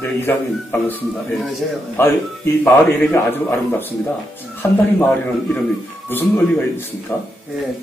네, 이장님 반갑습니다. 네. 안녕하세요. 아, 이 마을 이름이 아주 아름답습니다. 한다리 마을이라는 이름이 무슨 의미가 있습니까? 예,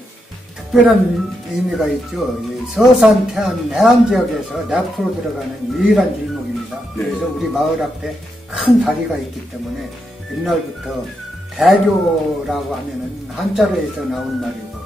특별한 의미가 있죠. 이 서산 태안 해안 지역에서 내포로 들어가는 유일한 길목입니다. 네. 그래서 우리 마을 앞에 큰 다리가 있기 때문에 옛날부터 대교라고 하면은 한자로에서 나온 말이고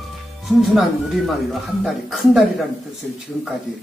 순순한 우리말로 한 다리, 큰 다리라는 뜻을 지금까지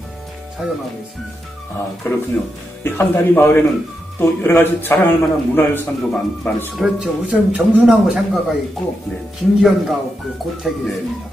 사용하고 있습니다. 아, 그렇군요. 이 한다리 마을에는 또 여러 가지 자랑할 만한 문화유산도 많, 많으시고. 그렇죠. 우선 정순왕후 생가가 있고 네. 김기현가옥 그 고택이 네. 있습니다.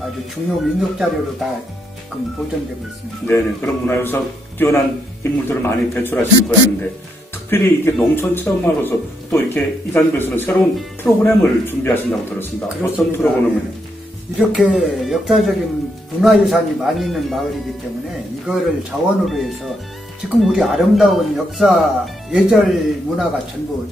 아주 중요 민속 자료로 다 지금 보존되고 있습니다. 네네. 그런 문화유산 뛰어난 인물들을 많이 배출하시는 고향인데, 특별히 이게 농촌 체험마로서 또 이렇게 이장님께서는 새로운 프로그램을 준비하신다고 들었습니다. 어떤 그렇습니다. 프로그램을? 이렇게 역사적인 문화유산이 많이 있는 마을이기 때문에 이거를 자원으로 해서 지금 우리 아름다운 역사 예절 문화가 전부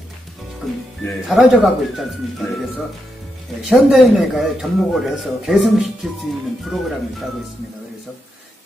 지금 네. 사라져가고 있지 않습니까? 네. 그래서 예, 현대인에게 접목을 해서 개성시킬 수 있는 프로그램을 짜고 있습니다. 그래서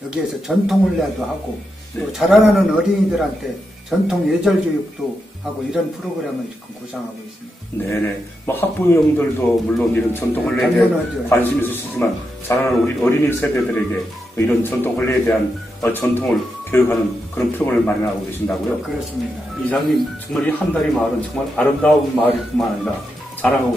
여기에서 전통훈련도 하고 또 네. 자라나는 어린이들한테 전통 예절 교육도 하고 이런 프로그램을 지금 구상하고 있습니다. 네네. 뭐 학부형들도 물론 이런 전통 혼례에 당연하죠. 관심이 있으시지만 자라는 우리 어린이 세대들에게 이런 전통 혼례에 대한 어, 전통을 교육하는 그런 프로그램을 마련하고 계신다고요. 그렇습니다. 이장님 정말 이 한다리 마을은 정말 아름다운 마을일 뿐만 아니라 자랑하고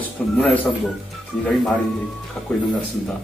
싶은 문화유산도 굉장히 많이 갖고 있는 것 같습니다.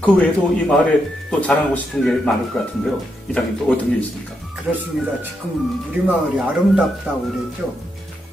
그 외에도 이 마을에 또 자랑하고 싶은 게 많을 것 같은데요. 이장님 또 어떤 게 있습니까? 그렇습니다. 지금 우리 마을이 아름답다고 그랬죠.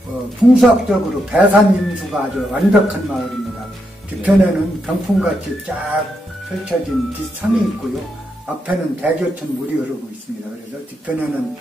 어, 풍수학적으로 배산 임수가 아주 완벽한 마을입니다. 뒤편에는 병풍같이 쫙 펼쳐진 뒷산이 있고요. 앞에는 대교천 물이 흐르고 있습니다. 그래서 뒤편에는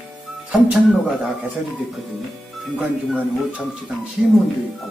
산책로가 다 개설이 됐거든요. 중간중간 오참시당 시문도 있고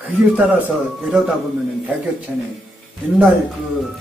그 길 따라서 내려다보면은 대교천에 옛날 그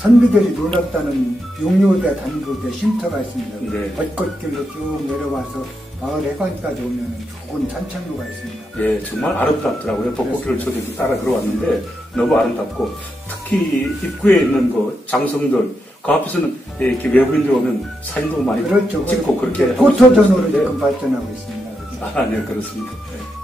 선비들이 놀았다는 용료대 단국의 쉼터가 있습니다. 네. 벚꽃길로 쭉 내려와서 마을 해관까지 오면 좋은 산책로가 있습니다. 예, 정말 아름답더라고요. 벚꽃길을 저도 따라 걸어왔는데 너무 아름답고 특히 입구에 있는 그 장성들 그 앞에서는 예, 이렇게 외국인들 오면 사진도 많이 그렇죠. 찍고 그렇게 있는데 지금 발전하고 있습니다. 아, 네, 그렇습니다.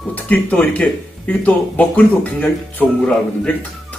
또 특히 또 이렇게 이게 또 먹거리도 굉장히 좋은 거라 하거든요.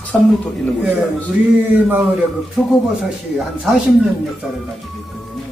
특, 특산물도 있는 예, 곳이라고. 우리 마을에 그 표고버섯이 한 40년 역사를 가지고 있거든요.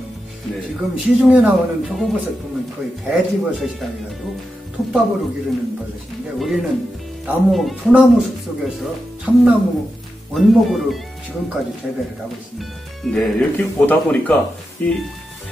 네. 지금 시중에 나오는 표고버섯 보면 거의 돼지버섯이다 해가지고 톱밥으로 기르는 버섯인데 우리는 나무, 소나무 숲 속에서 참나무 원목으로 지금까지 재배를 하고 있습니다. 네, 이렇게 오다 보니까 이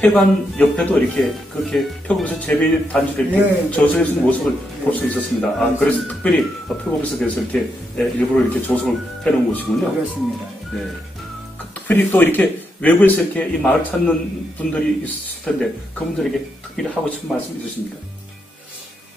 해관 옆에도 이렇게 그렇게 표고버섯 재배 단지를 이렇게 예, 조성해. 준 모습을 예. 볼수 있었습니다. 아, 그래서 특별히 표고버섯에서 이렇게 예, 일부러 이렇게 조성을 해놓은 곳이군요. 그렇습니다. 네. 그 특별히 또 이렇게 외부에서 이렇게 이 마을 찾는 분들이 있을 텐데 그분들에게 특별히 하고 싶은 말씀 있으십니까?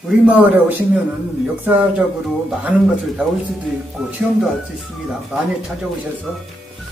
우리 마을에 오시면은 역사적으로 많은 것을 배울 수도 있고 체험도 할 수 있습니다. 많이 찾아오셔서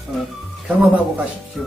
어, 경험하고 가십시오.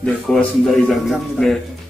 네, 고맙습니다, 이장님. 감사합니다. 네.